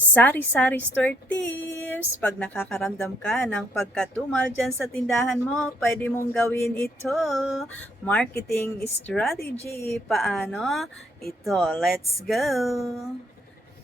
Sari-sari store tips. Pag nakakaramdam ka ng pagkatumal dyan sa tindahan mo, pwede mong gawin ito. Marketing strategy. Paano? Ito, let's go.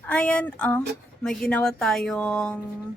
Ayan, oh, may ginawa tayong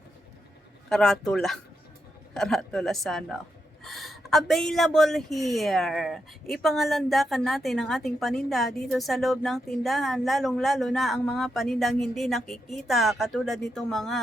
karatula. Karatula sana. Available here. Ipangalandakan natin ang ating paninda dito sa loob ng tindahan, lalong-lalo na ang mga panindang hindi nakikita, katulad nitong mga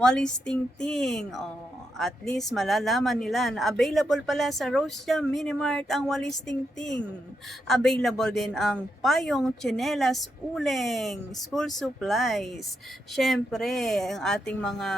walis ting-ting. Oh, at least malalaman nila na available pala sa Rose Jam Mini Mart ang walis ting-ting. Available din ang payong, tsinelas, uleng, school supplies. Syempre, ang ating mga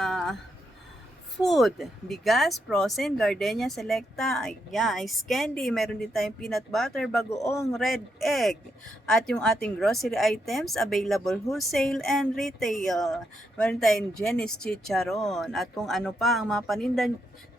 food, bigas, frozen, gardenia selecta, ayan, ice candy, meron din tayong peanut butter, bagoong, red egg, at yung ating grocery items, available wholesale and retail. Meron tayong Jenny's Chicharon, at kung ano pa ang mga paninda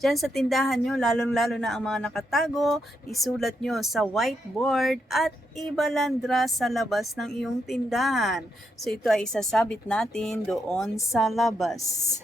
dyan sa tindahan nyo, lalong-lalo na ang mga nakatago, isulat nyo sa whiteboard at ibalandra sa labas ng iyong tindahan. So ito ay isasabit natin doon sa labas.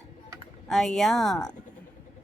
Ayan.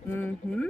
Mhm.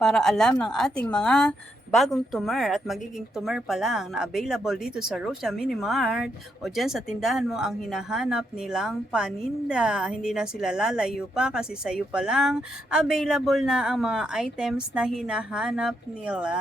Para alam ng ating mga bagong tumer at magiging tumer pa lang na available dito sa Rosia Mini Mart o dyan sa tindahan mo ang hinahanap nilang paninda. Hindi na sila lalayo pa kasi sa iyo pa lang available na ang mga items na hinahanap nila.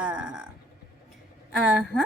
Aha.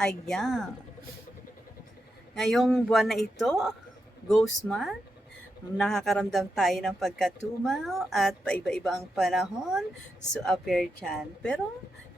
Ayan. Ngayong buwan na ito, Ghost Month, nakakaramdam tayo ng pagkatumal at paiba-iba ang panahon, so appear dyan. Pero,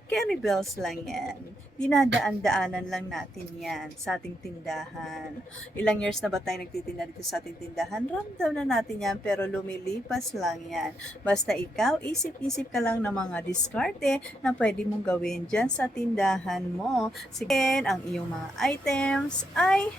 carry bells lang yan. Dinadaan-daanan lang natin yan sa ating tindahan. Ilang years na ba tayo nagtitinda dito sa ating tindahan? Ramdam na natin yan, pero lumilipas lang yan. Basta ikaw, isip-isip ka lang ng mga diskarte na pwede mong gawin dyan sa tindahan mo. Sige, ang iyong mga items ay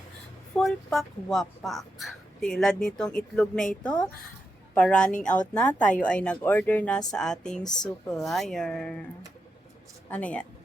full pack wapak. Tilad nitong itlog na ito, pa-running out na, tayo ay nag-order na sa ating supplier. Ano yan?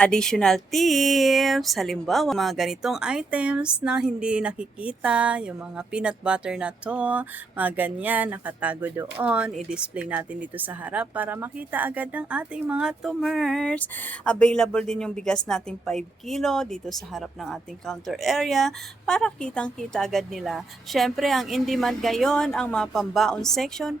Additional tips, halimbawa mga ganitong items na hindi nakikita, yung mga peanut butter na to, mga ganyan, nakatago doon, i-display natin dito sa harap para makita agad ng ating mga tumors. Available din yung bigas nating 5 kilo dito sa harap ng ating counter area para kitang-kita agad nila. Syempre, ang in-demand ngayon, ang mga pambaon section,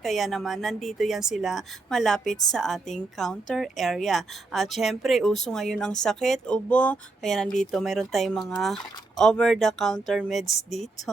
kaya naman nandito yan sila malapit sa ating counter area. At syempre, uso ngayon ang sakit, ubo, kaya nandito mayroon tayong mga over-the-counter meds dito.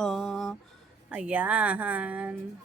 Ayan.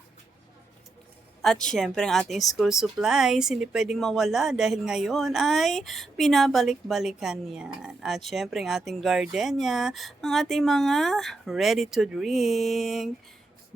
At syempre ang ating school supplies, hindi pwedeng mawala dahil ngayon ay pinabalik-balikan yan. At syempre ang ating gardenia, ang ating mga ready to drink,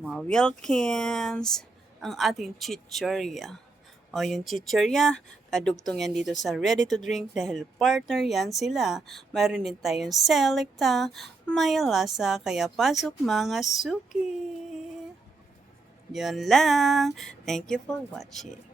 mga Wilkins, ang ating chichurya. O yung chichurya, kadugtong yan dito sa ready to drink dahil partner yan sila. Mayroon din tayong selecta, may lasa, kaya pasok mga suki. Yun lang. Thank you for watching.